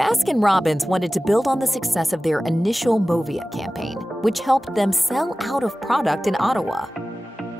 Baskin Robbins wanted to build on the success of their initial Movia campaign, which helped them sell out of product in Ottawa.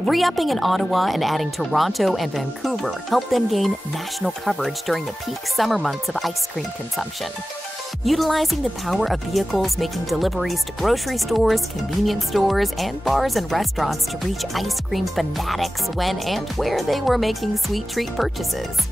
Re-upping in Ottawa and adding Toronto and Vancouver helped them gain national coverage during the peak summer months of ice cream consumption. Utilizing the power of vehicles making deliveries to grocery stores, convenience stores, and bars and restaurants to reach ice cream fanatics when and where they were making sweet treat purchases.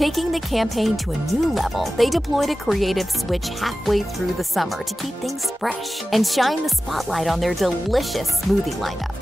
Taking the campaign to a new level, they deployed a creative switch halfway through the summer to keep things fresh and shine the spotlight on their delicious smoothie lineup.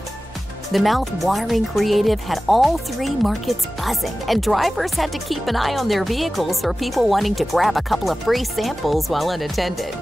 The mouth-watering creative had all three markets buzzing, and drivers had to keep an eye on their vehicles for people wanting to grab a couple of free samples while unattended.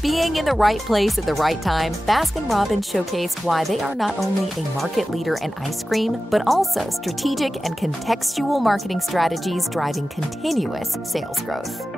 Being in the right place at the right time, Baskin Robbins showcased why they are not only a market leader in ice cream, but also strategic and contextual marketing strategies driving continuous sales growth.